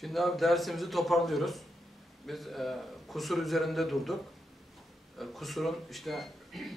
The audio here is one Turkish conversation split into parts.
Şimdi abi dersimizi toparlıyoruz. Biz e, kusur üzerinde durduk. E, kusurun işte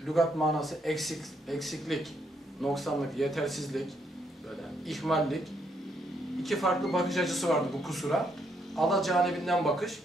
lügat manası eksik, eksiklik, noksanlık, yetersizlik, böyle ihmallik. İki farklı bakış açısı vardı bu kusura. Allah canibinden bakış.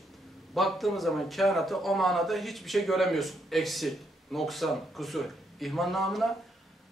Baktığımız zaman kainatı o manada hiçbir şey göremiyorsun. Eksik, noksan, kusur, ihmal namına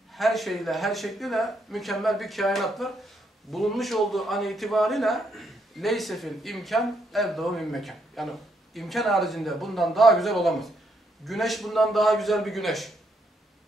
her şeyle, her şekliyle mükemmel bir kainat var. Bulunmuş olduğu an itibariyle leysefil imkan evdahu min. Yani imkan haricinde bundan daha güzel olamaz. Güneş bundan daha güzel bir güneş.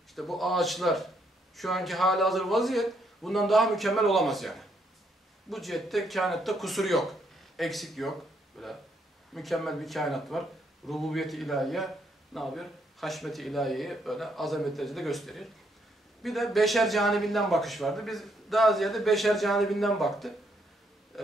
İşte bu ağaçlar, şu anki hali hazır vaziyet bundan daha mükemmel olamaz yani. Bu cihette kainatta kusur yok. Eksik yok. Böyle mükemmel bir kainat var. Rububiyeti ilahiye ne yapıyor? Haşmeti ilahiyeyi böyle azamet derecede gösteriyor. Bir de beşer canibinden bakış vardı. Biz daha ziyade beşer canibinden baktık. Ee,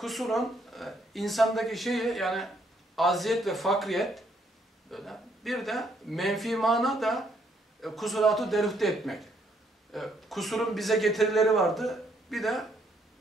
kusurun e, insandaki şeyi yani aziyet ve fakriyet böyle. Bir de menfi mana da e, kusuratı derüfte etmek. E, kusurun bize getirileri vardı. Bir de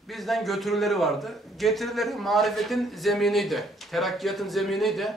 bizden götürüleri vardı. Getirileri marifetin zeminiydi. Terakkiyatın zeminiydi.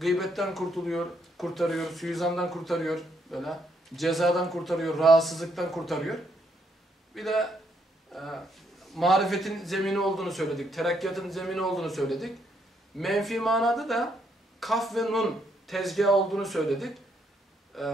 Gıybetten kurtuluyor, kurtarıyor, suizandan kurtarıyor böyle. Cezadan kurtarıyor, rahatsızlıktan kurtarıyor. Bir de marifetin zemini olduğunu söyledik. Terakkiyatın zemini olduğunu söyledik. Menfi manada da kaf ve nun tezgah olduğunu söyledik. E,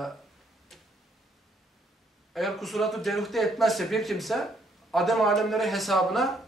eğer kusuratı deruhte etmezse bir kimse Adem alemleri hesabına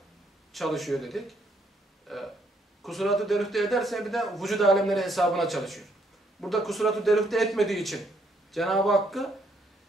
çalışıyor dedik. E, kusuratı deruhte ederse bir de vücud alemleri hesabına çalışıyor. Burada kusuratı deruhte etmediği için Cenab-ı Hakk'ı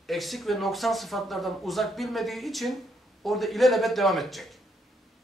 eksik ve noksan sıfatlardan uzak bilmediği için orada ilelebet devam edecek.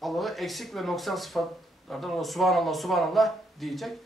Allah'ı eksik ve noksan sıfatlardan o subhanallah subhanallah diyecek.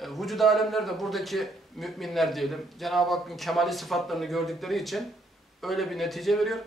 E, vücud alemleri de buradaki müminler diyelim Cenab-ı Hakk'ın kemali sıfatlarını gördükleri için öyle bir netice veriyor.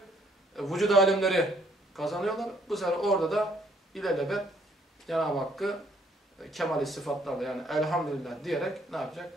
E, vücud alemleri kazanıyorlar. Bu sefer orada da ilelebet Cenab-ı Hakk'ı e, kemali sıfatlarla yani elhamdülillah diyerek ne yapacak?